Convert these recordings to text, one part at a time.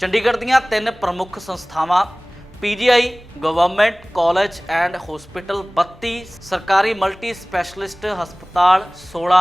ਚੰਡੀਗੜ੍ਹ ਦੀਆਂ ਤਿੰਨ ਪ੍ਰਮੁੱਖ ਸੰਸਥਾਵਾਂ, PGI, government, college and hospital 32 ਸਰਕਾਰੀ ਮਲਟੀ ਸਪੈਸ਼ਲਿਸਟ ਹਸਪਤਾਲ 16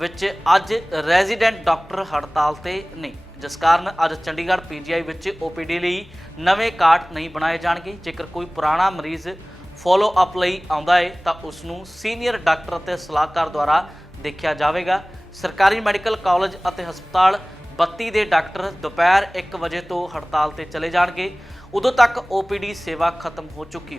ਵਿੱਚ ਅੱਜ ਰੈਜ਼ੀਡੈਂਟ ਡਾਕਟਰ ਹੜਤਾਲ ਤੇ ਨੇ। ਜਿਸ ਕਾਰਨ ਅੱਜ ਚੰਡੀਗੜ੍ਹ ਪੀਜੀਆਈ ਵਿੱਚ ਓਪੀਡੀ ਲਈ ਨਵੇਂ ਕਾਟ ਨਹੀਂ ਬਣਾਏ ਜਾਣਗੇ। ਜੇਕਰ ਕੋਈ ਪੁਰਾਣਾ ਮਰੀਜ਼ ਫੋਲੋ ਅਪ ਲਈ ਆਉਂਦਾ ਹੈ ਤਾਂ ਉਸ ਨੂੰ ਸੀਨੀਅਰ ਡਾਕਟਰ ਅਤੇ ਸਲਾਹਕਾਰ ਦੁਆਰਾ ਦੇਖਿਆ ਜਾਵੇਗਾ। ਸਰਕਾਰੀ ਮੈਡੀਕਲ ਕਾਲਜ ਅਤੇ ਹਸਪਤਾਲ 32 ਦੇ ਡਾਕਟਰ ਦੁਪਹਿਰ 1 ਵਜੇ ਤੋਂ ਹੜਤਾਲ ਤੇ ਚਲੇ ਜਾਣਗੇ। ਉਦੋਂ ਤੱਕ OPD ਸੇਵਾ ਖਤਮ ਹੋ ਚੁੱਕੀ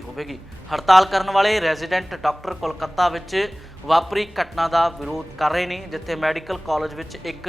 ਹੋਵੇਗੀ। ਹੜਤਾਲ ਕਰਨ ਵਾਲੇ ਰੈਜ਼ੀਡੈਂਟ ਡਾਕਟਰ ਕੋਲਕਾਤਾ ਵਿੱਚ ਵਾਪਰੀ ਘਟਨਾ ਦਾ ਵਿਰੋਧ ਕਰ ਰਹੇ ਨੇ, ਜਿੱਥੇ ਮੈਡੀਕਲ ਕਾਲਜ ਵਿੱਚ ਇੱਕ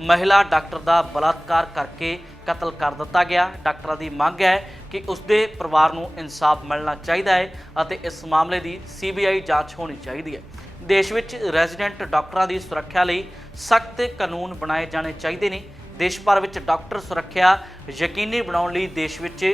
ਮਹਿਲਾ ਡਾਕਟਰ ਦਾ ਬਲਾਤਕਾਰ ਕਰਕੇ ਕਤਲ ਕਰ ਦਿੱਤਾ ਗਿਆ। ਡਾਕਟਰਾਂ ਦੀ ਮੰਗ ਹੈ ਕਿ ਉਸਦੇ ਪਰਿਵਾਰ ਨੂੰ ਇਨਸਾਫ ਮਿਲਣਾ ਚਾਹੀਦਾ ਹੈ ਅਤੇ ਇਸ ਮਾਮਲੇ ਦੀ CBI ਜਾਂਚ ਹੋਣੀ ਚਾਹੀਦੀ ਹੈ। ਦੇਸ਼ ਵਿੱਚ ਰੈਜ਼ੀਡੈਂਟ ਡਾਕਟਰਾਂ ਦੀ ਸੁਰੱਖਿਆ ਲਈ ਸਖਤ ਕਾਨੂੰਨ ਬਣਾਏ ਜਾਣੇ ਚਾਹੀਦੇ ਨੇ। ਦੇਸ਼ ਭਰ ਵਿੱਚ ਡਾਕਟਰ ਸੁਰੱਖਿਆ ਯਕੀਨੀ ਬਣਾਉਣ ਲਈ ਦੇਸ਼ ਵਿੱਚ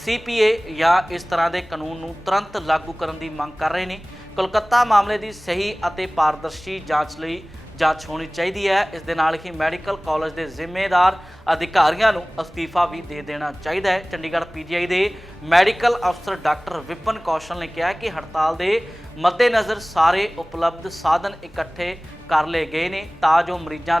CPA ਜਾਂ ਇਸ ਤਰ੍ਹਾਂ ਦੇ ਕਾਨੂੰਨ ਨੂੰ ਤੁਰੰਤ ਲਾਗੂ ਕਰਨ ਦੀ ਮੰਗ ਕਰ ਰਹੇ ਨੇ। ਕੋਲਕਾਤਾ ਮਾਮਲੇ ਦੀ ਸਹੀ ਅਤੇ ਪਾਰਦਰਸ਼ੀ ਜਾਂਚ ਲਈ ਜਾਂਚ ਹੋਣੀ ਚਾਹੀਦੀ ਹੈ। ਇਸ ਦੇ ਨਾਲ ਹੀ ਮੈਡੀਕਲ ਕਾਲਜ ਦੇ ਜ਼ਿੰਮੇਦਾਰ ਅਧਿਕਾਰੀਆਂ ਨੂੰ ਅਸਤੀਫਾ ਵੀ ਦੇ ਦੇਣਾ ਚਾਹੀਦਾ ਹੈ। ਚੰਡੀਗੜ੍ਹ ਪੀਜੀਆਈ ਦੇ ਮੈਡੀਕਲ ਅਫਸਰ ਡਾਕਟਰ ਵਿਪਨ ਕੌਸ਼ਲ ਨੇ ਕਿਹਾ ਕਿ ਹੜਤਾਲ ਦੇ ਮੱਦੇਨਜ਼ਰ ਸਾਰੇ ਉਪਲਬਧ ਸਾਧਨ ਇਕੱਠੇ ਕਰ ਲਏ ਗਏ ਨੇ ਤਾਂ ਜੋ ਮਰੀਜ਼ਾਂ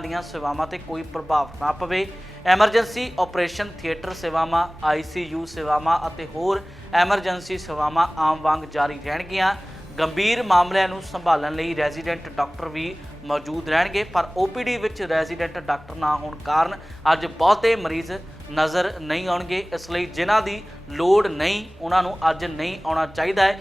ਦੀਆਂ ਸੇਵਾਵਾਂ ਤੇ ਕੋਈ ਪ੍ਰਭਾਵ ਨਾ ਪਵੇ। ਐਮਰਜੈਂਸੀ ਆਪਰੇਸ਼ਨ ਥੀਏਟਰ ਸੇਵਾਵਾਂ ਆਈਸੀਯੂ ਸੇਵਾਵਾਂ ਅਤੇ ਹੋਰ ਐਮਰਜੈਂਸੀ ਸੇਵਾਵਾਂ ਆਮ ਵਾਂਗ ਜਾਰੀ ਰਹਿਣਗੀਆਂ। ਗੰਭੀਰ ਮਾਮਲਿਆਂ ਨੂੰ ਸੰਭਾਲਣ ਲਈ ਰੈਜ਼ੀਡੈਂਟ ਡਾਕਟਰ ਵੀ ਮੌਜੂਦ ਰਹਿਣਗੇ, ਪਰ OPD ਵਿੱਚ ਰੈਜ਼ੀਡੈਂਟ ਡਾਕਟਰ ਨਾ ਹੋਣ ਕਾਰਨ ਅੱਜ ਬਹੁਤੇ ਮਰੀਜ਼ ਨਜ਼ਰ ਨਹੀਂ ਆਉਣਗੇ। ਇਸ ਲਈ ਜਿਨ੍ਹਾਂ ਦੀ ਲੋੜ ਨਹੀਂ, ਉਹਨਾਂ ਨੂੰ ਅੱਜ ਨਹੀਂ ਆਉਣਾ ਚਾਹੀਦਾ ਹੈ।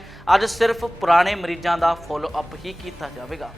ਅੱਜ ਸਿਰਫ ਪੁਰਾਣੇ ਮਰੀਜ਼ਾਂ ਦਾ ਫੋਲੋ ਅਪ ਹੀ ਕੀਤਾ ਜਾਵੇਗਾ।